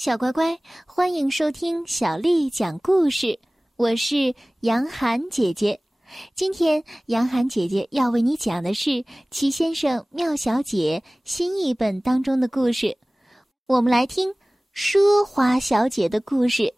小乖乖，欢迎收听小丽讲故事。我是杨涵姐姐，今天杨涵姐姐要为你讲的是《齐先生妙小姐》新译本当中的故事。我们来听奢华小姐的故事。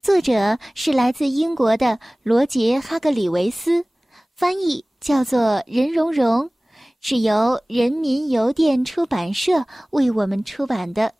作者是来自英国的罗杰·哈格里维斯，翻译叫做任蓉蓉，是由人民邮电出版社为我们出版的。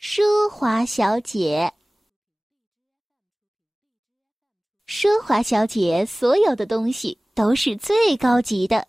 奢华小姐，奢华小姐所有的东西都是最高级的。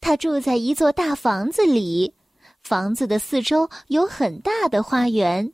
她住在一座大房子里，房子的四周有很大的花园。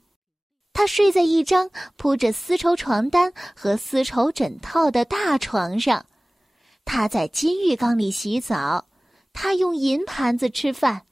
她睡在一张铺着丝绸床单和丝绸枕套的大床上。她在金浴缸里洗澡。她用银盘子吃饭。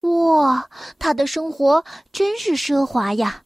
哇，他的生活真是奢华呀！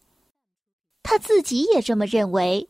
他自己也这么认为。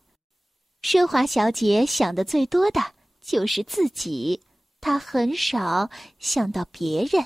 奢华小姐想的最多的就是自己，她很少想到别人。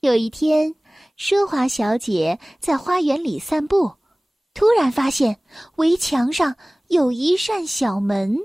有一天，奢华小姐在花园里散步，突然发现围墙上有一扇小门。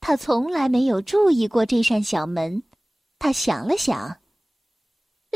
她从来没有注意过这扇小门。她想了想。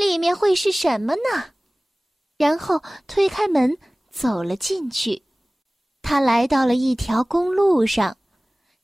里面会是什么呢？然后推开门走了进去。他来到了一条公路上，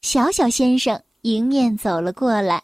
小小先生迎面走了过来。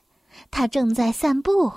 他正在散步。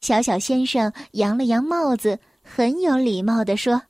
小小先生扬了扬帽子，很有礼貌地说：“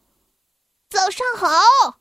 早上好。”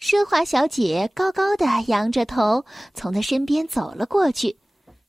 奢华小姐高高的扬着头，从他身边走了过去，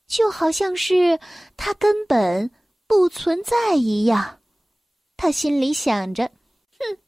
就好像是他根本。不存在一样，他心里想着：“哼，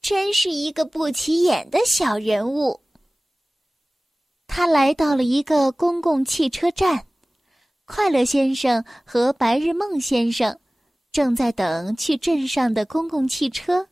真是一个不起眼的小人物。”他来到了一个公共汽车站，快乐先生和白日梦先生正在等去镇上的公共汽车。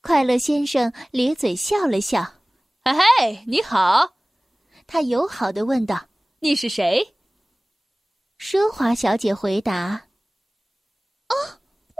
快乐先生咧嘴笑了笑：“嘿嘿，你好。”他友好的问道：“你是谁？”奢华小姐回答。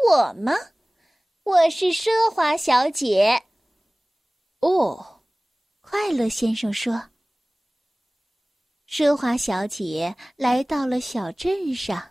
哦，我吗？我是奢华小姐。哦，快乐先生说。奢华小姐来到了小镇上，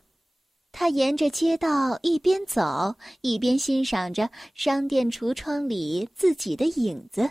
她沿着街道一边走一边欣赏着商店橱窗里自己的影子。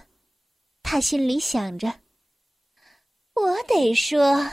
她心里想着：“我得说，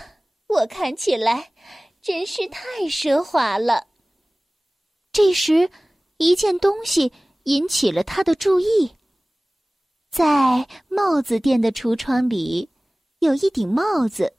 我看起来真是太奢华了。”这时，一件东西引起了他的注意。在帽子店的橱窗里，有一顶帽子，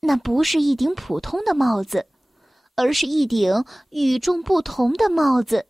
那不是一顶普通的帽子，而是一顶与众不同的帽子，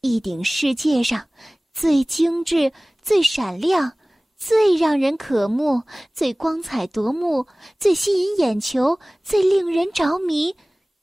一顶世界上最精致、最闪亮、最让人渴慕、最光彩夺目、最吸引眼球、最令人着迷、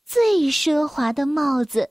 最奢华的帽子。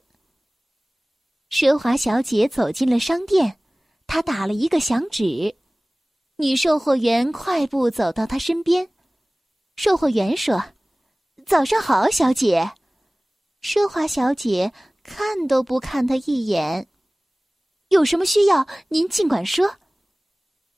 奢华小姐走进了商店，她打了一个响指，女售货员快步走到她身边。售货员说：“早上好，小姐。”奢华小姐看都不看她一眼。有什么需要，您尽管说。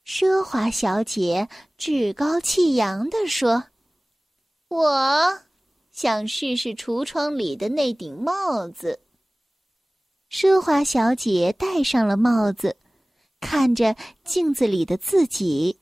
奢华小姐趾高气扬地说：“我想试试橱窗里的那顶帽子。”奢华小姐戴上了帽子，看着镜子里的自己，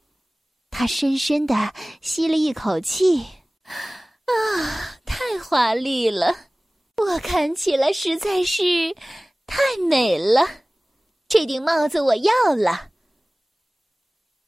她深深的吸了一口气，啊，太华丽了！我看起来实在是太美了，这顶帽子我要了。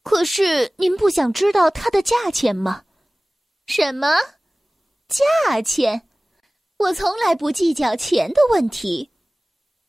可是您不想知道它的价钱吗？什么？价钱？我从来不计较钱的问题。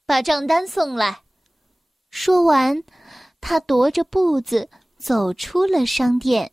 把账单送来。说完，他踱着步子走出了商店。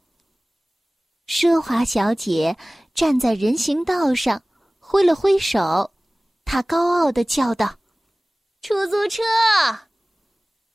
奢华小姐站在人行道上，挥了挥手，她高傲的叫道：“出租车！”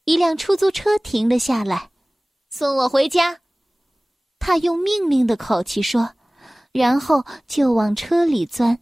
一辆出租车停了下来，送我回家。他用命令的口气说，然后就往车里钻，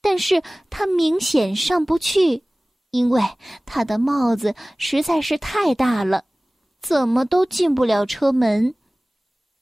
但是他明显上不去。因为他的帽子实在是太大了，怎么都进不了车门。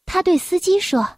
他对司机说：“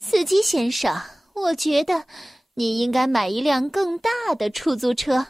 司机先生，我觉得你应该买一辆更大的出租车。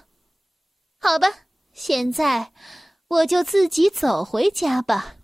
好吧，现在我就自己走回家吧。”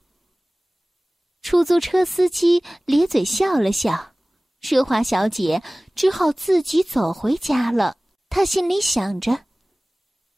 出租车司机咧嘴笑了笑，奢华小姐只好自己走回家了。她心里想着：“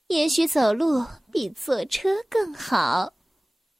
也许走路比坐车更好。”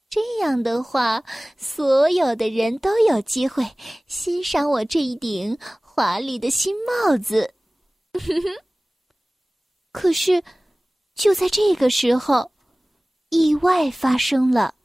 这样的话，所有的人都有机会欣赏我这一顶华丽的新帽子。可是，就在这个时候，意外发生了，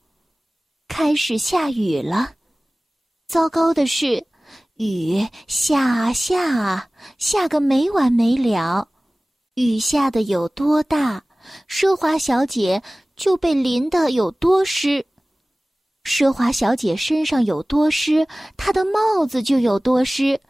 开始下雨了。糟糕的是，雨下啊下啊，下个没完没了。雨下的有多大，奢华小姐就被淋得有多湿。奢华小姐身上有多湿，她的帽子就有多湿，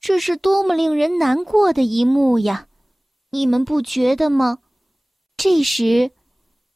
这是多么令人难过的一幕呀！你们不觉得吗？这时，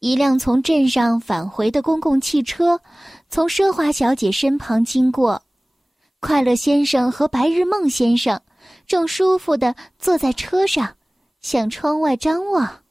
一辆从镇上返回的公共汽车从奢华小姐身旁经过，快乐先生和白日梦先生正舒服的坐在车上，向窗外张望。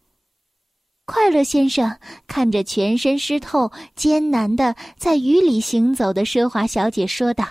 快乐先生看着全身湿透、艰难的在雨里行走的奢华小姐，说道：“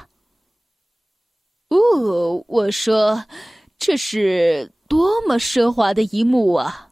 哦，我说，这是多么奢华的一幕啊！”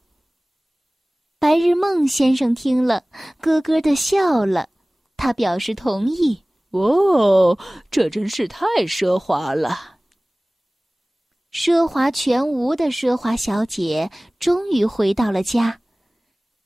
白日梦先生听了，咯咯的笑了，他表示同意：“哦，这真是太奢华了。”奢华全无的奢华小姐终于回到了家。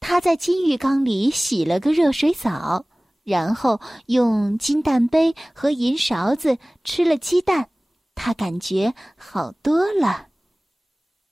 他在金浴缸里洗了个热水澡，然后用金蛋杯和银勺子吃了鸡蛋，他感觉好多了。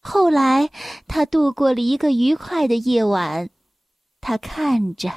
后来，他度过了一个愉快的夜晚。他看着，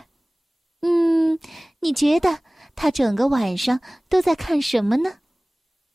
嗯，你觉得他整个晚上都在看什么呢？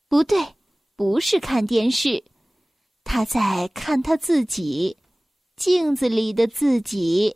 不对，不是看电视，他在看他自己，镜子里的自己。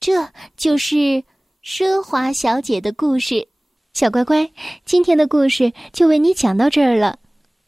这就是奢华小姐的故事，小乖乖，今天的故事就为你讲到这儿了。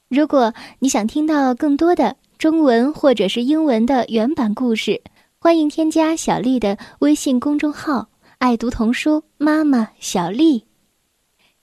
如果你想听到更多的中文或者是英文的原版故事，欢迎添加小丽的微信公众号“爱读童书妈妈小丽”。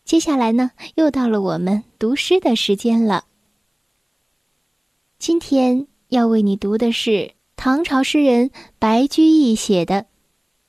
接下来呢，又到了我们读诗的时间了。今天要为你读的是唐朝诗人白居易写的。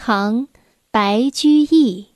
唐·白居易。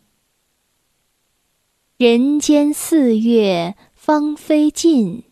人间四月芳菲尽，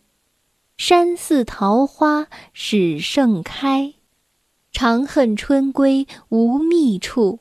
山寺桃花始盛开。长恨春归无觅处，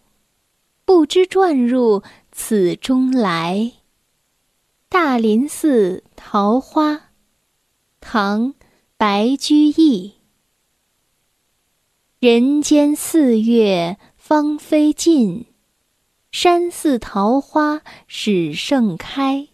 不知转入此中来。大林寺桃花，唐·白居易。人间四月。芳菲尽，山寺桃花始盛开。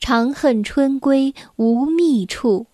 长恨春归无觅处，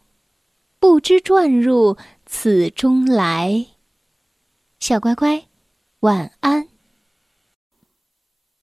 不知转入此中来。小乖乖，晚安。